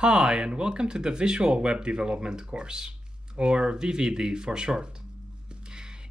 Hi, and welcome to the Visual Web Development course, or VWD for short.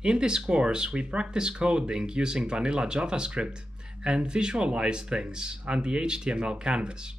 In this course, we practice coding using vanilla JavaScript and visualize things on the HTML canvas.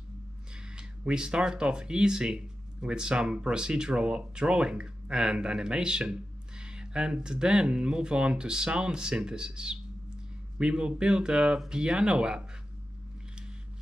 We start off easy with some procedural drawing and animation, and then move on to sound synthesis. We will build a piano app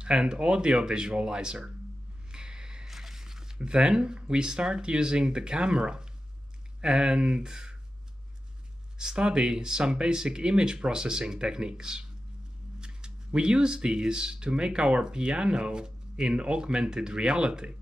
and audio visualizer. Then we start using the camera and study some basic image processing techniques. We use these to make our piano in augmented reality.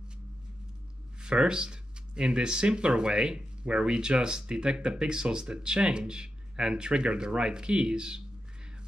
First, in this simpler way, where we just detect the pixels that change and trigger the right keys,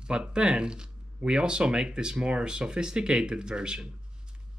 but then we also make this more sophisticated version,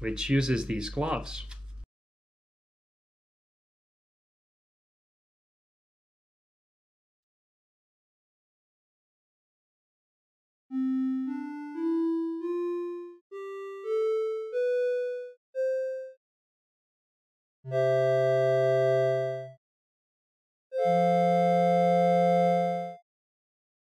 which uses these gloves.